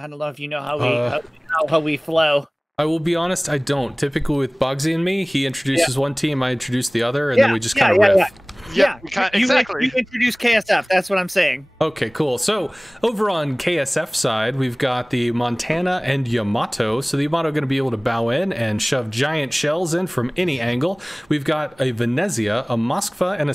I don't know if you know how we Uh, how, how we flow. I will be honest, I don't. Typically with Bugsy and me, he introduces one team, I introduce the other, and then we just yeah, kind of yeah, riff. yeah. Yeah, we kinda- you, exactly. You introduce KSF. That's what I'm saying. Okay, cool. So over on KSF side, we've got the Montana and Yamato. So the Yamato going to be able to bow in and shove giant shells in from any angle. We've got a Venezia, a Moskva, and a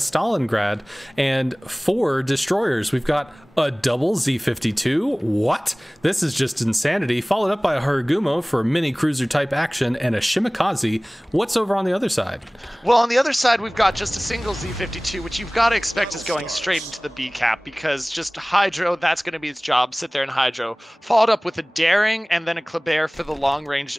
Stalingrad, and four destroyers. We've got a double Z52. What? This is just insanity. Followed up by a Harugumo for mini cruiser type action and a Shimakaze. What's over on the other side? Well, on the other side, we've got just a single Z52, which you've got to expect is going straight into the B cap because just Hydro, that's going to be its job. Sit there in Hydro. Followed up with a Daring and then a Kleber for the long range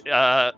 uh,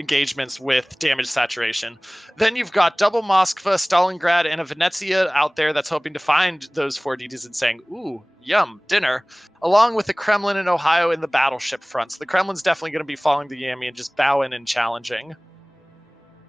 engagements with damage saturation. Then you've got double Moskva, Stalingrad, and a Venezia out there that's hoping to find those four DDs and saying, ooh, yum, dinner, along with the Kremlin and Ohio in the battleship front. So the Kremlin's definitely going to be following the Yami and just bowing and challenging.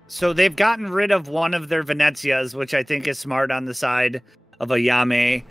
So they've gotten rid of one of their Venezias, which I think is smart on the side of Ayame.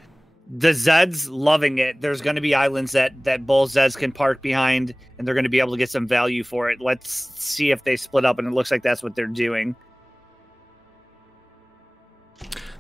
The Zeds loving it. There's going to be islands that that both Zeds can park behind, and they're going to be able to get some value for it. Let's see if they split up, and it looks like that's what they're doing.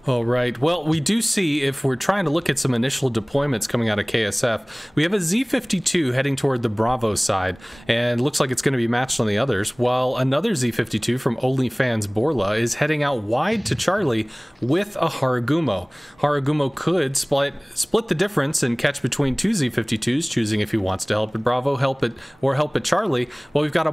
All right. Well, we do see if we're trying to look at some initial deployments coming out of KSF, we have a Z52 heading toward the Bravo side, and looks like it's going to be matched on the others, while another Z52 from OnlyFans Borla is heading out wide to Charlie with a Harugumo. Harugumo could split split the difference and catch between two Z52s, choosing if he wants to help at Bravo, help it, or help at Charlie. Well, we've got a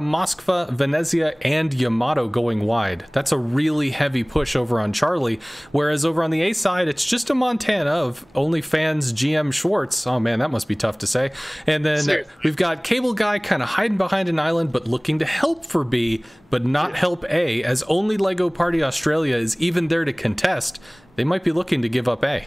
Moskva, Venezia, and Yamato going wide. That's a really heavy push over on Charlie, whereas over on the A side, it's just a Montana of OnlyFans GM Schwartz. Oh man, that must be tough to say. And then Seriously. we've got Cable Guy kind of hiding behind an island, but looking to help for B, but not help A, as only Lego Party Australia is even there to contest. They might be looking to give up A.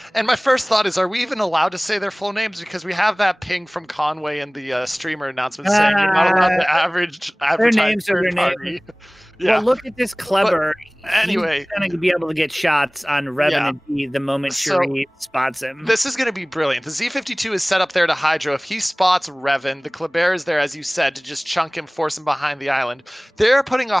And my first thought is, are we even allowed to say their full names? Because we have that ping from Conway in the uh, streamer announcement saying you're not allowed to average advertise names are third their name. Yeah. Well, look at this Kleber. anyway, he's going to be able to get shots on Revan Yeah. and D the moment So, Cherie spots him. this is going to be brilliant. The Z52 is set up there to Hydro. If he spots Revan, the Kleber is there, as you said, to just chunk him, force him behind the island. They're putting a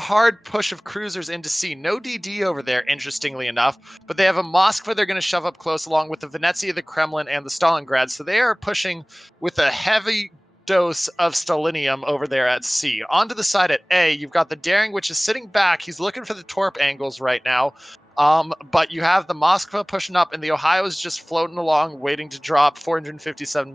hard push of cruisers into C. No DD over there, interestingly enough, but they have a Moskva they're going to shove up close along with the Venezia, the Kremlin, and the Stalingrad. So they are pushing with a heavy dose of Stalinium over there at C. Onto the side at A, you've got the Daring, which is sitting back. He's looking for the Torp angles right now. Um, but you have the Moskva pushing up, and the Ohio is just floating along, waiting to drop 457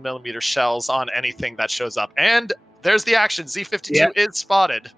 millimeter shells on anything that shows up. And there's the action. Z52 Yep. is spotted.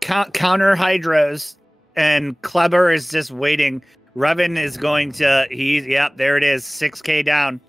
Count, counter hydros, and Kleber is just waiting. Revan is going to. He's yep. There it is. Six K down.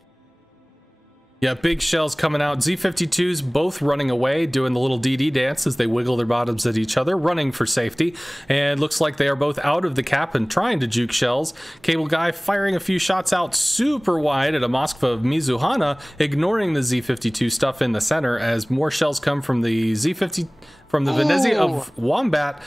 Yeah, big shells coming out. Z52s both running away, doing the little DD dance as they wiggle their bottoms at each other, running for safety. And looks like they are both out of the cap and trying to juke shells. Cable Guy firing a few shots out super wide at a Moskva of Mizuhana, ignoring the Z52 stuff in the center as more shells come from the Z50 from the Venezia of oh. Wombat.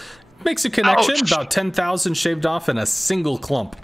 Makes a connection, Ouch. about 10,000 shaved off in a single clump.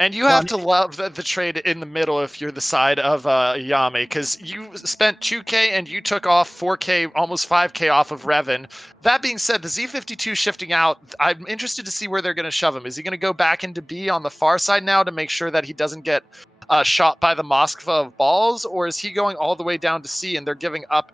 And you have to love the, the trade in the middle if you're the side of uh, Yame, because you spent 2k and you took off 4k, almost 5k off of Revan. That being said, the Z52 shifting out, I'm interested to see where they're going to shove him. Is he going to go back into B on the far side now to make sure that he doesn't get uh, shot by the Moskva of balls, or is he going all the way down to C and they're giving up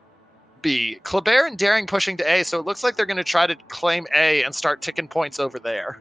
B? Kleber and Daring pushing to A, so it looks like they're going to try to claim A and start ticking points over there.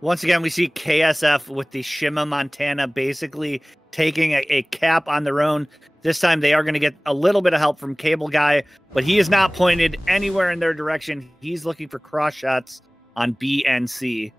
Once again, we see KSF with the Shima Montana basically taking a, a cap on their own. This time they are going to get a little bit of help from Cable Guy, but he is not pointed anywhere in their direction. He's looking for cross shots on B and C.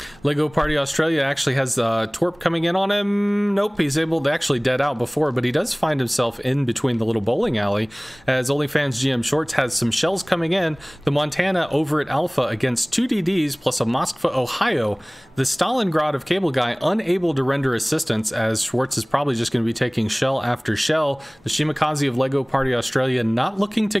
Lego Party Australia actually has uh, Torp coming in on him. Nope, he's able to actually dead out before, but he does find himself in between the little bowling alley as OnlyFans GM Schwartz has some shells coming in. The Montana over at Alpha against two DDs plus a Moskva, Ohio. The Stalingrad of Cable Guy unable to render assistance as Schwartz is probably just going to be taking shell after shell. The Shimakaze of Lego Party Australia not looking to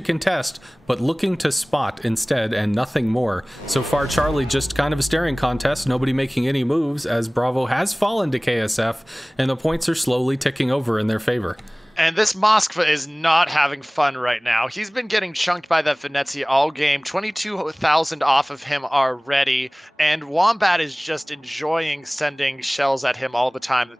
contest, but looking to spot instead and nothing more. So far, Charlie just kind of a staring contest, nobody making any moves as Bravo has fallen to KSF and the points are slowly ticking over in their favor. And this Moskva is not having fun right now. He's been getting chunked by that Venezia all game. 22,000 off of him already. And Wombat is just enjoying sending shells at him all the time.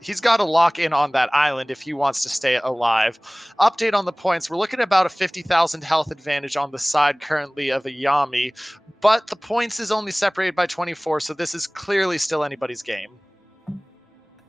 He's got to lock in on that island if he wants to stay alive. Update on the points. We're looking at about a 50,000 health advantage on the side currently of Ayame. But the points is only separated by 24, so this is clearly still anybody's game.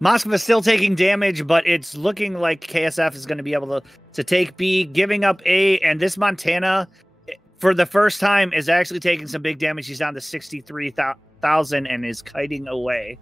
Moskva is still taking damage, but it's looking like KSF is going to be able to, to take B, giving up A, and this Montana, eh, for the first time, is actually taking some big damage. He's down to 63,000 and is kiting away.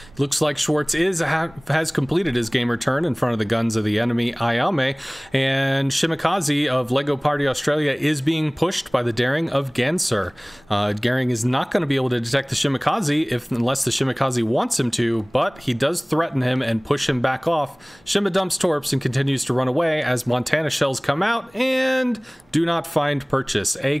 Looks like Schwartz is ha has completed his gamer turn in front of the guns of the enemy Ayame, and Shimakaze of Lego Party Australia is being pushed by the daring of Ganser. Uh, Garing is not going to be able to detect the Shimakaze if unless the Shimakaze wants him to, but he does threaten him and push him back off. Shima dumps Torps and continues to run away as Montana shells come out and do not find purchase. A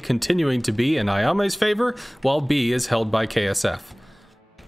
continuing to be in Ayame's favor, while B is held by KSF.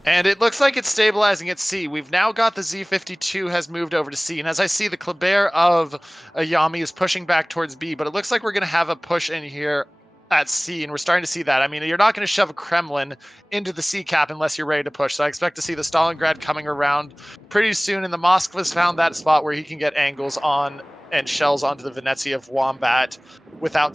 And it looks like it's stabilizing at C. We've now got the Z52 has moved over to C. And as I see, the Kleber of Ayame is pushing back towards B. But it looks like we're going to have a push in here at C. And we're starting to see that. I mean, you're not going to shove a Kremlin into the C cap unless you're ready to push. So I expect to see the Stalingrad coming around pretty soon. And the Moskva's found that spot where he can get angles on and shells onto the Venezia of Wombat without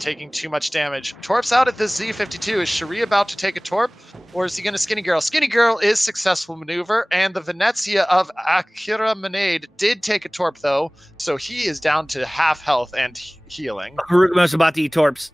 taking too much damage. Torp's out at the Z52. Is Cherie about to take a Torp, or is he going to Skinny Girl? Skinny Girl is successful maneuver, and the Venezia of Akira Manade did take a Torp, though, so he is down to half health and healing. Harugumo's about to eat Torps.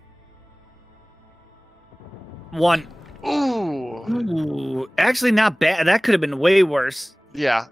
One. Ooh. Ooh. Actually, not bad. That could have been way worse. Yeah.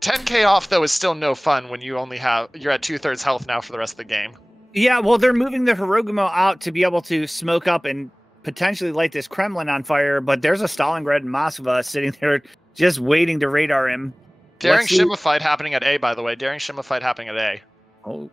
10k off though is still no fun when you only have you're at two thirds health now for the rest of the game. Yeah, well, they're moving the Harugumo out to be able to smoke up and potentially light this Kremlin on fire, but there's a Stalingrad and Moskva sitting there just waiting to radar him. Daring Shima fight happening at A, by the way. Daring Shima fight happening at A. Oh,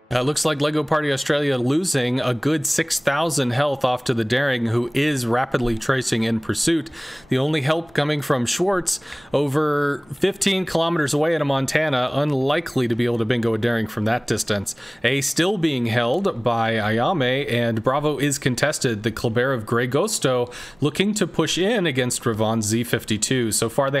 uh, looks like Lego Party Australia losing a good 6,000 health off to the Daring, who is rapidly tracing in pursuit. The only help coming from Schwartz over 15 kilometers away in Montana, unlikely to be able to bingo a Daring from that distance. A still being held by Ayame, and Bravo is contested. The Kleber of Grey Ghosto looking to push in against Ravon Z52. So far, they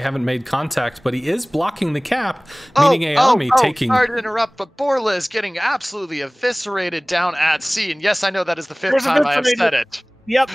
haven't made contact, but he is blocking the cap, oh, meaning Ayame oh, oh, taking. Sorry to interrupt, but Borla is getting absolutely absolutely eviscerated down at C. And yes, I know that is the 5th time I have said it. Yep.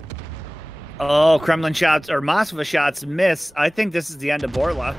oh, Kremlin shots or Moskva shots miss. I think this is the end of Borla.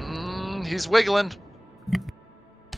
Mm, he's wiggling.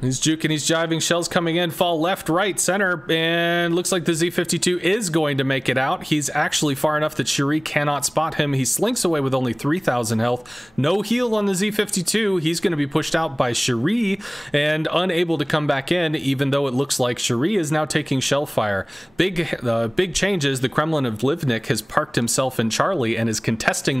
He's juking, he's jiving, shells coming in, fall left, right, center, and looks like the Z52 is going to make it out. He's actually far enough that Cherie cannot spot him. He slinks away with only 3,000 health. No heal on the Z52. He's going to be pushed out by Cherie and unable to come back in, even though it looks like Cherie is now taking shell fire. Big, uh, big changes. The Kremlin of Livnik has parked himself in Charlie and is contesting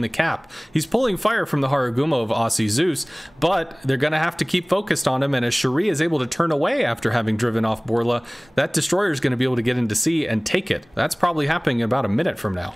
the cap. He's pulling fire from the Harugumo of Aussie Zeus, but they're going to have to keep focused on him, and as Cherie is able to turn away after having driven off Borla, that destroyer is going to be able to get into C and take it. That's probably happening in about a minute from now.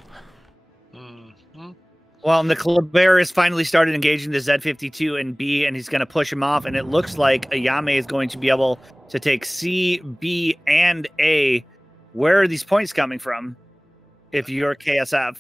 Mm-hmm. Well, and the finally started engaging the Z52 and B, and he's going to push him off. And it looks like Ayame is going to be able to take C, B, and A. Where are these points coming from if you're KSF?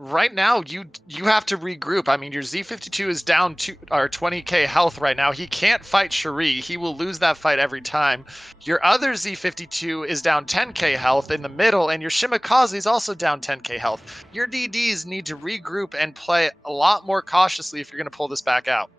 Right now you you have to regroup. I mean, your Z52 is down to or 20k health right now. He can't fight Cherie. He will lose that fight every time. Your other Z52 is down 10k health in the middle, and your Shimakaze is also down 10k health. Your DDs need to regroup and play a lot more cautiously if you're going to pull this back out.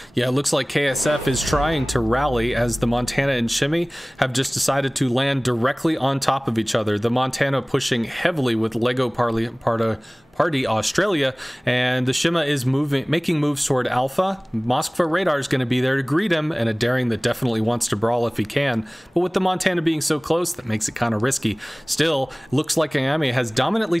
Yeah, it looks like KSF is trying to rally as the Montana and Shimmy have just decided to land directly on top of each other. The Montana pushing heavily with Lego Parta, Party Australia, and the Shima is moving, making moves toward Alpha. Moskva radar is going to be there to greet him, and a daring that definitely wants to brawl if he can. But with the Montana being so close, that makes it kind of risky. Still, looks like Ayame has dominantly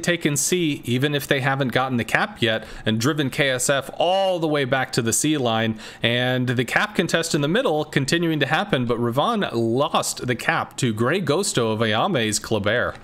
taken C, even if they haven't gotten the cap yet, and driven KSF all the way back to the C line. And the cap contest in the middle continuing to happen, but Ravon lost the cap to Grey Ghosto of Ayame's Kleber.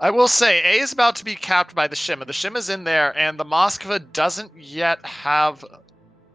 I will say A is about to be capped by the Shima. The Shima's in there, and the Moskva doesn't yet have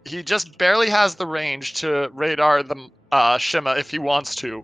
He just barely has the range to radar the uh, Shima if he wants to.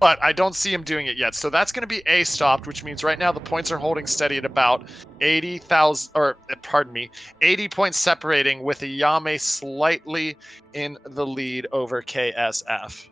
But I don't see him doing it yet. So that's going to be A stopped, which means right now the points are holding steady at about 80,000, or uh, pardon me, 80 points separating with Ayame slightly in the lead over KSF.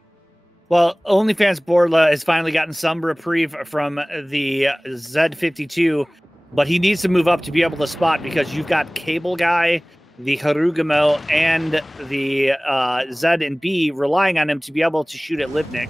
Well, OnlyFans Borla has finally gotten some reprieve from the Z52, but he needs to move up to be able to spot because you've got Cable Guy, the Harugumo, and the uh, Z and B relying on him to be able to shoot at Livnik.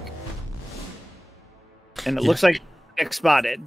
And it yeah. looks like Nick spotted.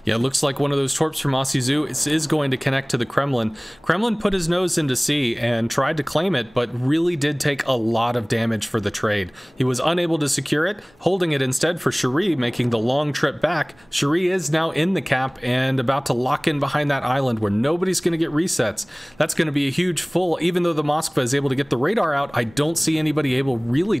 Yeah, looks like one of those torps from Aussie Zeus is, is going to connect to the Kremlin. Kremlin put his nose into C and tried to claim it, but really did take a lot of damage for the trade. He was unable to secure it, holding it instead for Cherie, making the long trip back. Cherie is now in the cap and about to lock in behind that island where nobody's going to get resets. That's going to be a huge full. Even though the Moskva is able to get the radar out, I don't see anybody able really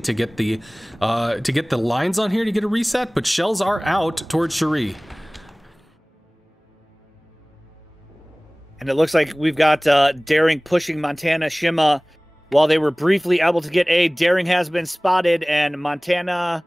to get the uh, to get the lines on here to get a reset. But shells are out towards Cherie. And it looks like we've got uh, Daring pushing Montana Shima while they were briefly able to get A. Daring has been spotted, and Montana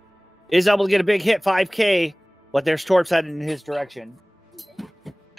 is able to get a big hit, 5K, but there's Torps headed in his direction.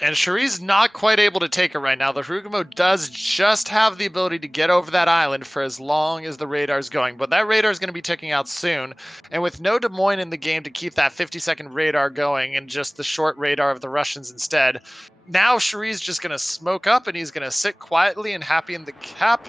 And Cherie's not quite able to take it right now. The Harugumo does just have the ability to get over that island for as long as the radar's going, but that radar is going to be ticking out soon. And with no Des Moines in the game to keep that 50 second radar going and just the short radar of the Russians instead, now Cherie's just going to smoke up and he's going to sit quietly and happy in the cap,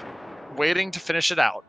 waiting to finish it out.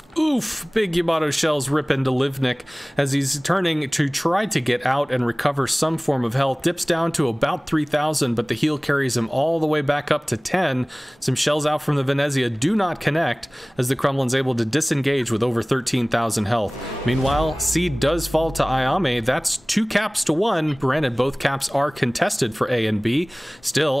Oof! Big Yamato shells rip into Livnik as he's turning to try to get out and recover some form of health. Dips down to about 3,000, but the heal carries him all the way back up to 10. Some shells out from the Venezia do not connect as the Kremlin's able to disengage with over 13,000 health. Meanwhile, seed does fall to Ayame. That's two caps to one. Granted, both caps are contested for A and B. Still,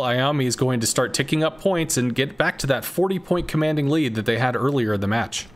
Ayame is going to start ticking up points and get back to that 40 point commanding lead that they had earlier in the match.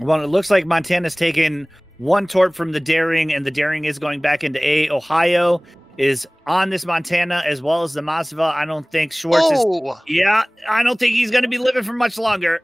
Well, it looks like Montana's taken one torp from the Daring, and the Daring is going back into A. Ohio is on this Montana as well as the Moskva. I don't think Schwartz oh. is. Yeah, I don't think he's going to be living for much longer.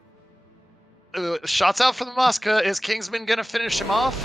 Uh, shots out for the Moskva. Is Kingsman going to finish him off?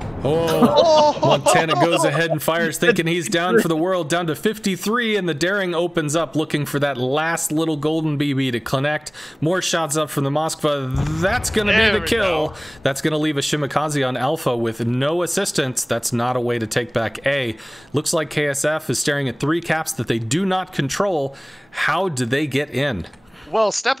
Oh, Montana goes ahead and fires, thinking he's down for the world, down to 53, and the Daring opens up, looking for that last little golden BB to connect. More shots up from the Moskva. That's going to be the kill. Go. That's going to leave a Shimakaze on Alpha with no assistance. That's not a way to take back A. Looks like KSF is staring at three caps that they do not control. How do they get in? Well, step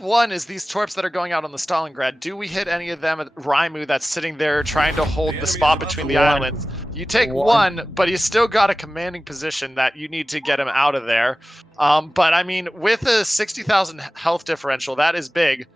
one is these torps that are going out on the Stalingrad. Do we hit any of them at Raimu that's sitting there trying to hold the, the spot between the one. islands? You take one. one. but you still got a commanding position that you need to get him out of there. Um, but I mean, with a 60,000 health differential, that is big.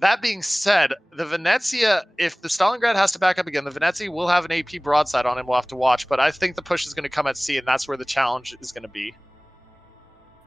That being said, the Venezia, if the Stalingrad has to back up again, the Venezia will have an AP broadside on him. We'll have to watch. But I think the push is going to come at C, and that's where the challenge is going to be.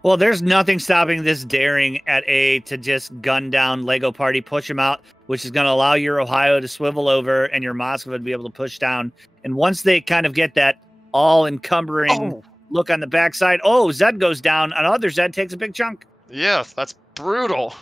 Well, there's nothing stopping this daring at A to just gun down Lego Party, push him out, which is going to allow your Ohio to swivel over and your Moskva to be able to push down. And once they kind of get that all encumbering oh. look on the backside, oh, Zed goes down. Another Zed takes a big chunk. Yes, that's brutal.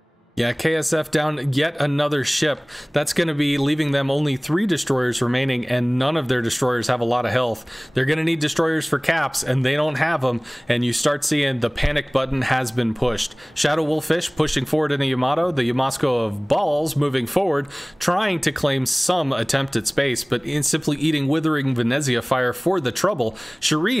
Yeah, KSF down yet another ship. That's going to be leaving them only three destroyers remaining, and none of their destroyers have a lot of health. They're going to need destroyers for caps, and they don't have them. And you start seeing the panic button has been pushed. Shadow Wolfish pushing forward in the Yamato, the Yamasko of balls moving forward, trying to claim some attempt at space, but simply eating withering Venezia fire for the trouble. Cherie,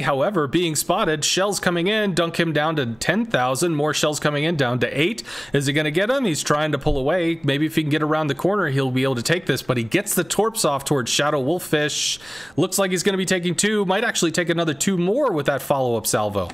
however, being spotted, shells coming in, dunk him down to 10,000, more shells coming in, down to 8. Is he going to get him? He's trying to pull away. Maybe if he can get around the corner, he'll be able to take this, but he gets the torps off towards Shadow Wolffish. Looks like he's going to be taking two. Might actually take another two more with that follow-up salvo.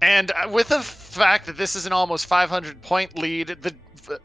And uh, with the fact that this is an almost 500 point lead, the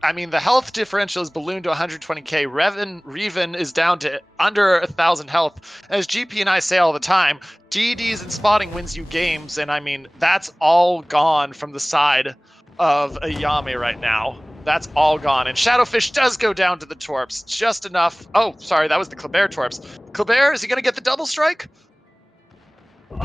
I mean the health differential is ballooned to 120k. Revan Reven is down to under a thousand health. As GP and I say all the time, DDs and spotting wins you games, and I mean that's all gone from the side of Ayame right now. That's all gone. And Shadowfish does go down to the Torps. Just enough. Oh, sorry, that was the Kleber Torps. Kleber, is he going to get the double strike?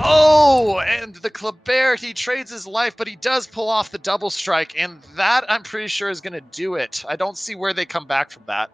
Oh, and the Kleber, he trades his life, but he does pull off the double strike, and that I'm pretty sure is going to do it. I don't see where they come back from that.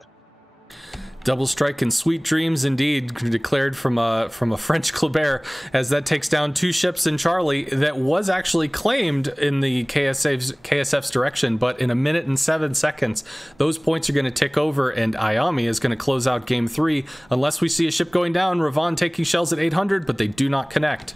Double strike and sweet dreams indeed declared from a from a French Kleber as that takes down two ships in Charlie that was actually claimed in the KSF's KSF's direction, but in a minute and seven seconds, those points are going to tick over, and Ayame is going to close out game three unless we see a ship going down. Ravon taking shells at 800, but they do not connect.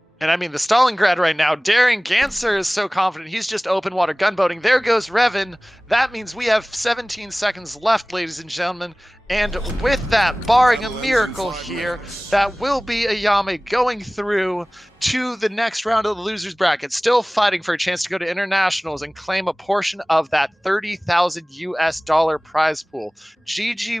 And I mean, the Stalingrad right now, Daring Ganser is so confident he's just open water gunboating. There goes Revan. That means we have 17 seconds left, ladies and gentlemen. And with that, barring a miracle here, that will be Ayame going through to the next round of the losers bracket, still fighting for a chance to go to internationals and claim a portion of that 30,000 US dollar prize pool. GG,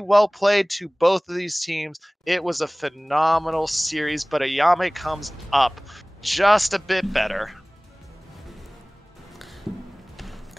well played to both of these teams. It was a phenomenal series, but Ayame comes up just a bit better.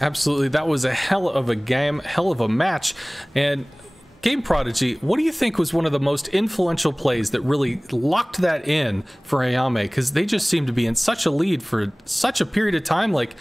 Absolutely, that was a hell of a game, hell of a match, and Game Prodigy, what do you think was one of the most influential plays that really locked that in for Ayame? Because they just seemed to be in such a lead for such a period of time. Like,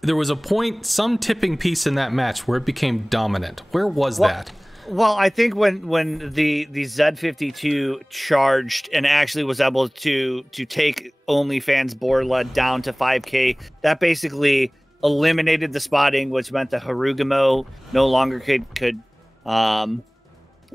there was a point, some tipping piece in that match where it became dominant. Where was well, that? Well, I think when when the the Z52 charged and actually was able to to take OnlyFans Borla down to 5K, that basically eliminated the spotting, which meant the Harugumo no longer could could um,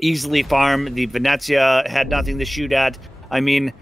easily farm. The Venezia had nothing to shoot at. I mean,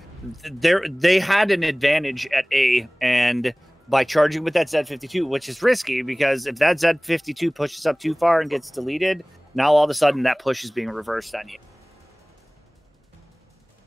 they they had an advantage at A, and by charging with that Z52, which is risky because if that Z52 pushes up too far and gets deleted, now all of a sudden that push is being reversed on you.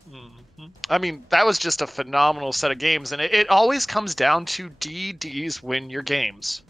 Mm-hmm. I mean, that was just a phenomenal set of games, and it, it always comes down to DDs win your games.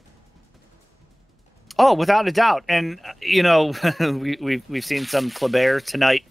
Oh, without a doubt. And you know, we, we've we've seen some Kleber tonight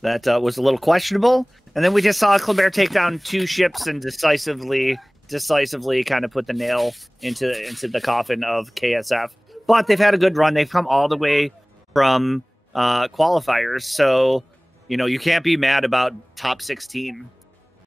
that uh, was a little questionable, and then we just saw Kleber take down two ships and decisively, decisively kind of put the nail into into the coffin of KSF. But they've had a good run. They've come all the way from uh, qualifiers. So, you know, you can't be mad about top 16.